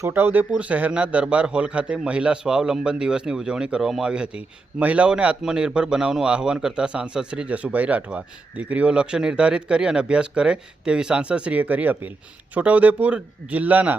છોટાઉદેપુર શહેરના દરબાર હોલ ખાતે મહિલા સ્વાવલંબન દિવસની ઉજવણી કરવામાં આવી હતી. મહિલાઓને આત્મનિર્ભર બનાવવાનું આહવાન કરતા સાંસદ શ્રી જસુભાઈ રાઠવા, દીકરીઓ લક્ષ્ય નિર્ધારિત કરી અને અભ્યાસ કરે તેવી સાંસદશ્રીએ કરી અપીલ. છોટાઉદેપુર જિલ્લાના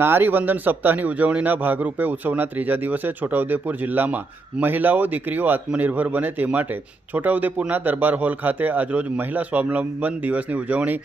નારી વંદન સપ્તાહની ઉજવણીના ભાગરૂપે ઉત્સવના ત્રીજા દિવસે છોટાઉદેપુર જિલ્લામાં મહિલાઓ, દીકરીઓ આત્મનિર્ભર બને તે માટે છોટાઉદેપુરના દરબાર હોલ ખાતે આજરોજ મહિલા સ્વાવલંબન દિવસની ઉજવણી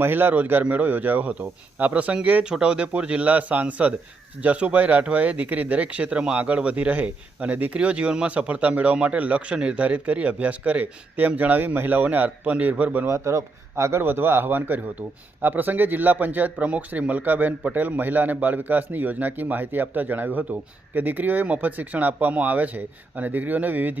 મહિલા રોજગાર મેળો યોજાયો હતો. આ પ્રસંગે છોટાઉદેપુર જિલ્લા સાંસદ સાંસદ જસુભાઈ રાઠવાએ દીકરી દરેક ક્ષેત્રમાં આગળ વધી રહે અને દીકરીઓ જીવનમાં સફળતા મેળવવા માટે લક્ષ્ય નિર્ધારિત કરી અભ્યાસ કરે તેમ જણાવી મહિલાઓને આત્મનિર્ભર બનવા તરફ આગળ વધવા આહવાન કર્યું હતું. આ પ્રસંગે જિલ્લા પંચાયત પ્રમુખ શ્રી મલકાબેન પટેલ મહિલા અને બાળ વિકાસની યોજનાકી માહિતી આપતા જણાવ્યું હતું કે દીકરીઓએ મફત શિક્ષણ આપવામાં આવે છે અને દીકરીઓને વિવિધ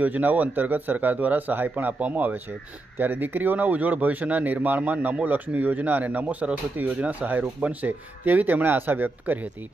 યોજનાઓ અંતર્ગત સરકાર દ્વારા સહાય પણ આપવામાં આવે છે. ત્યારે દીકરીઓના ઉજ્જવળ ભવિષ્યના નિર્માણમાં નમો લક્ષ્મી યોજના અને નમો સરસ્વતી યોજના સહાયરૂપ બનશે તેવી તેમણે આશા વ્યક્ત કરી હતી.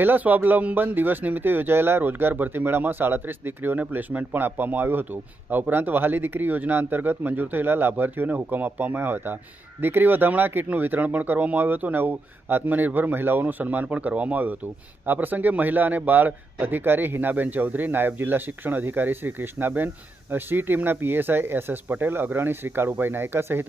મહિલા સ્વાવલંબન દિવસ નિમિત્તે યોજાયેલા રોજગાર ભરતી મેળામાં સાડત્રીસ દીકરીઓને પ્લેસમેન્ટ પણ આપવામાં આવ્યું હતું. આ ઉપરાંત વહાલી દીકરી યોજના અંતર્ગત મંજૂર થયેલા લાભાર્થીઓને હુકમ આપવામાં આવ્યા હતા. દીકરી વધામણા કીટનું વિતરણ પણ કરવામાં આવ્યું હતું અને આત્મનિર્ભર મહિલાઓનું સન્માન પણ કરવામાં આવ્યું હતું. આ પ્રસંગે મહિલા અને બાળ અધિકારી હિનાબેન ચૌધરી, નાયબ જિલ્લા શિક્ષણ અધિકારી શ્રી કૃષ્ણાબેન સી ટીમના પીએસઆઈ એસ પટેલ, અગ્રણી શ્રી કાળુભાઈ નાયકા સહિત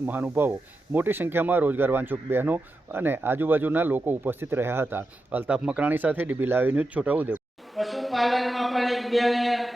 મહાનુભાવો, મોટી સંખ્યામાં રોજગાર વાંચુક બહેનો અને આજુબાજુના લોકો ઉપસ્થિત રહ્યા હતા. અલ્તાફ મકરાણી સાથે ડીબી લાઈવ ન્યૂઝ છોટાઉદેપુર. પશુપાલનમાં પણ એક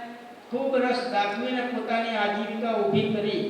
ખૂબ રસ દાખવીને પોતાની આજીવિકા ઊભી કરી.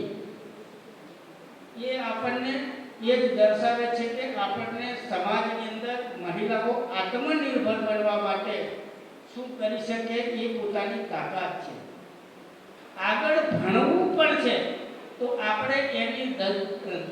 એ આપણને એ જ દર્શાવે છે કે આપણને સમાજની અંદર મહિલાઓ આત્મનિર્ભર બનવા માટે શું કરી શકે એ પોતાની તાકાત છે. ભણવું પણ છે, તો આપણે એની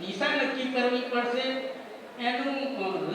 દિશા નક્કી કરવી પડશે, એનું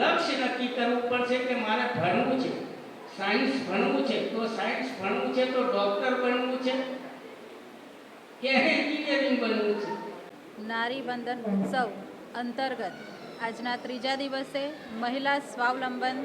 લક્ષ્ય નક્કી કરવું પડશે કે મારે ભણવું છે, સાયન્સ ભણવું છે, તો સાયન્સ ભણવું છે, તો ડોક્ટર બનવું છે, કે એન્જિનિયરિંગ બનવું છે? નારી વંદન ઉત્સવ અંતર્ગત આજના ત્રીજા દિવસે મહિલા સ્વાવલંબન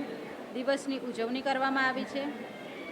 દિવસની ઉજવણી કરવામાં આવી છે.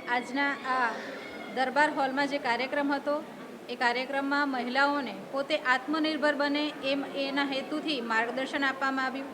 આજના આ દરબાર હોલમાં જે કાર્યક્રમ હતો એ કાર્યક્રમમાં મહિલાઓને પોતે આત્મનિર્ભર બને એમ એના હેતુથી માર્ગદર્શન આપવામાં આવ્યું.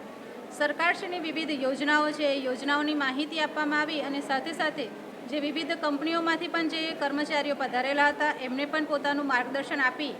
સરકારશ્રીની વિવિધ યોજનાઓ છે, એ યોજનાઓની માહિતી આપવામાં આવી અને સાથે સાથે જે વિવિધ કંપનીઓમાંથી પણ જે કર્મચારીઓ પધારેલા હતા, એમને પણ પોતાનું માર્ગદર્શન આપી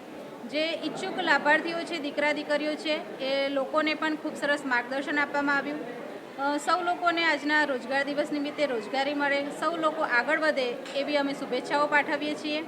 જે ઈચ્છુક લાભાર્થીઓ છે, દીકરા દીકરીઓ છે, એ લોકોને પણ ખૂબ સરસ માર્ગદર્શન આપવામાં આવ્યું. સૌ લોકોને આજના રોજગાર દિવસ નિમિત્તે રોજગારી મળે, સૌ લોકો આગળ વધે એવી અમે શુભેચ્છાઓ પાઠવીએ છીએ.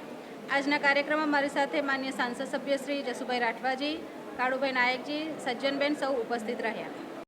આજના કાર્યક્રમમાં મારી સાથે માન્ય સાંસદ સભ્ય શ્રી જસુભાઈ રાઠવાજી, કાળુભાઈ નાયકજી, સજ્જનબેન સૌ ઉપસ્થિત રહ્યા.